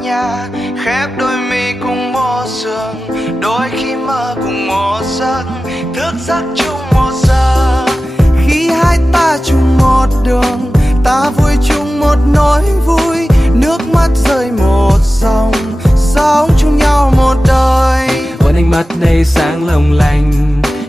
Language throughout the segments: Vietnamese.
nhà khép đôi mi cùng mô sương. Đôi khi mơ cùng một giấc. Thức giấc chung một giờ khi hai ta chung một đường, ta vui chung một nỗi vui. Nước mắt rơi một dòng, sống chung nhau một đời. Vẫn ánh mắt này sáng long lanh,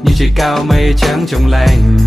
như trời cao mây trắng trong lành.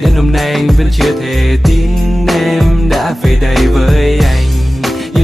Đến hôm nay anh vẫn chưa thể tin em đã về đây với anh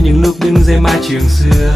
những lúc đứng dưới mái trường xưa.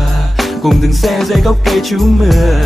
Cùng từng xe dưới gốc cây trú mưa.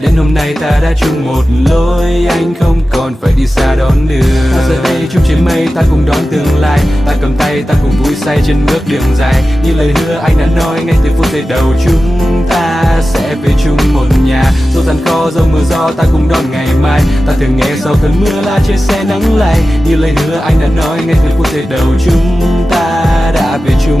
Đến hôm nay ta đã chung một lối, anh không còn phải đi xa đón nữa ta giờ đây chung trên mây, ta cùng đón tương lai. Ta cầm tay, ta cùng vui say trên bước đường dài. Như lời hứa anh đã nói, ngay từ phút giây đầu chúng ta sẽ về chung một nhà. Dù gian khó dẫu mưa gió, ta cùng đón ngày mai. Ta thường nghe sau cơn mưa là trên xe nắng lại như lời hứa anh đã nói, ngay từ phút giây đầu chúng ta đã về chung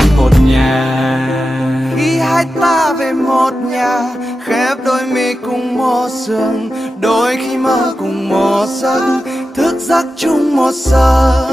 một nhà. Khi hai ta về một nhà, khép đôi mi cùng một giường đôi khi mơ cùng một giấc, thức giấc chung một giờ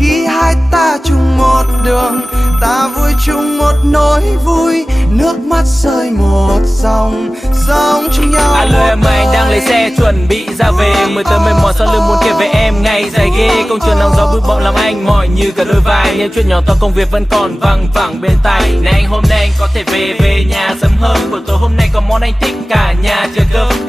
khi hai ta chung một đường ta vui chung một nỗi vui. Nước mắt rơi một dòng sống chung nhau alo em ơi anh đang lấy xe chuẩn bị ra về. Mười tới mười mỏi sau lưng muốn kể về em ngày dài ghê. Công trường nắng gió bụi bộn làm anh mỏi như cả đôi vai. Những chuyện nhỏ to công việc vẫn còn văng vẳng bên tai. Này anh hôm nay anh có thể về về nhà sớm hơn. Buổi tối hôm nay có món anh thích cả nhà chờ cơm.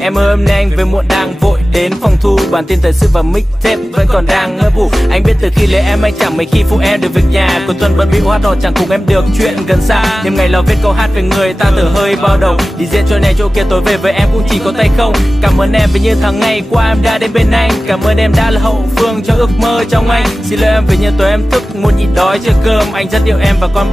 Em ơi hôm nay anh về muộn đang vội đến phòng thu. Bản tin thời sự và mixtape vẫn còn đang ngơ vụ anh biết từ khi lấy em anh chẳng mấy khi phụ em được việc nhà, cuối tuần bận bị hoa đỏ, chẳng cùng em được chuyện gần xa. Đêm ngày lo viết câu hát về người ta thở hơi bao đầu đi diễn chỗ này chỗ kia, tối về với em cũng chỉ có tay không. Cảm ơn em vì như tháng ngày qua em đã đến bên anh. Cảm ơn em đã là hậu phương cho ước mơ trong anh. Xin lỗi em vì như tối em thức muốn nhịn đói chưa cơm. Anh rất yêu em và con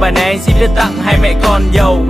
bà này anh xin viết tặng hai mẹ con giàu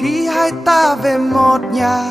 khi hai ta về một nhà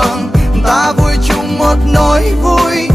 một ta vui chung một nỗi vui.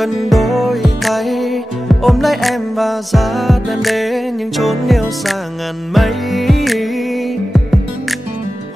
Cần đôi tay ôm lấy em và dắt em đến những chốn yêu xa ngàn mây.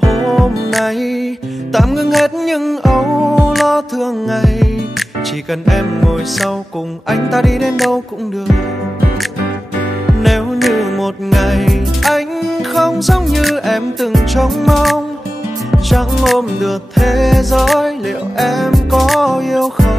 Hôm nay, tạm ngưng hết những âu lo thương ngày. Chỉ cần em ngồi sau cùng anh ta đi đến đâu cũng được. Nếu như một ngày anh không giống như em từng trông mong, chẳng ôm được thế giới liệu em có yêu không?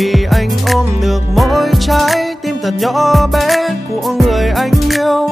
Vì anh ôm được mỗi trái tim thật nhỏ bé của người anh yêu.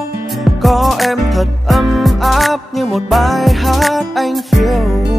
Có em thật ấm áp như một bài hát anh phiêu.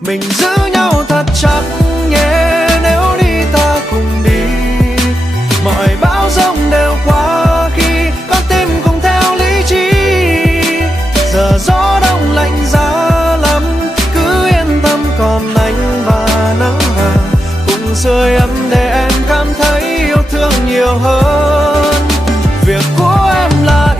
Mình giữ nhau thật chặt.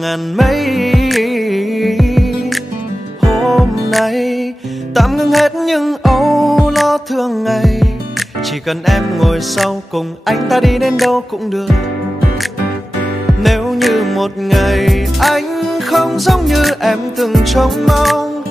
Ngàn mây. Hôm nay tạm ngưng hết những âu lo thương ngày. Chỉ cần em ngồi sau cùng anh ta đi đến đâu cũng được. Nếu như một ngày anh không giống như em từng trông mong,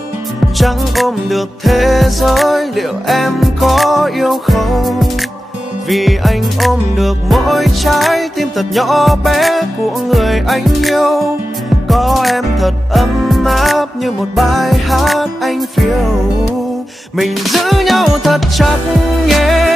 chẳng ôm được thế giới liệu em có yêu không? Vì anh ôm được mỗi trái tim thật nhỏ bé của người anh yêu có em thật ấm áp như một bài hát anh phiêu mình giữ nhau thật chặt nhé yeah.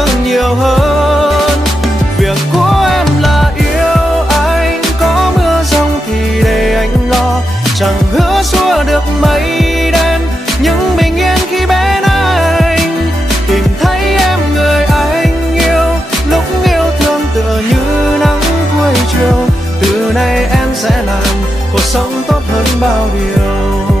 Sống hơn bao điều.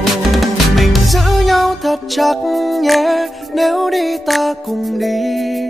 Mình giữ nhau thật chặt nhé, nếu đi ta cùng đi.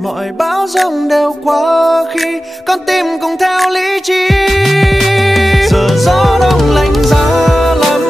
Mọi bão giông đều qua khi con tim cùng theo lý trí. Giờ gió đông lạnh giá lắm,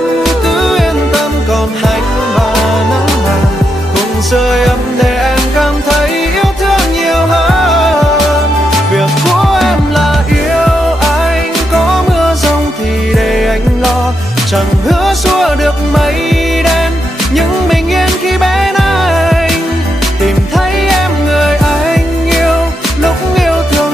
cứ yên tâm còn hạnh và nắng vàng cùng rơi ấm để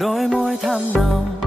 đôi môi thắm nồng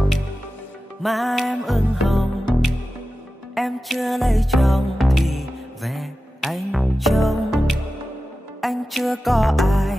má em ửng hồng. Em chưa lấy chồng thì về anh trông. Anh chưa có ai,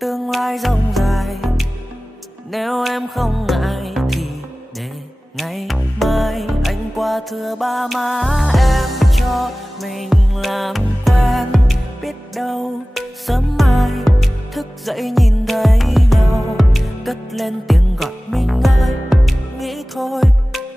tương lai rộng dài nếu em không ngại thì để ngày mai. Anh qua thưa ba má em cho mình làm quen. Biết đâu sớm mai thức dậy nhìn lên tiếng gọi mình ơi nghĩ thôi,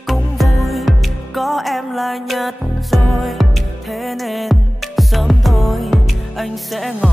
cũng vui, có em là nhất rồi, thế nên sớm thôi, anh sẽ ngồi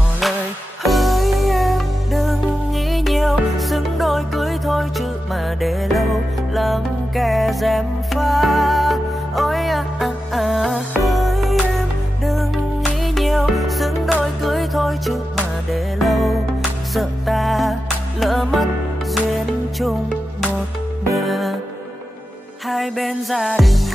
bên gia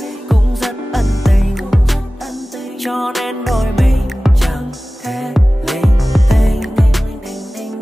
đình. Cũng rất ân tình. Cho nên đôi mình chẳng thể linh tinh.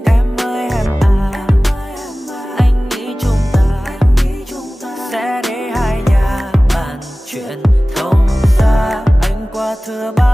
Em ơi, em à. Anh nghĩ chúng ta sẽ để hai nhà bàn chuyện thông ra anh qua thưa ba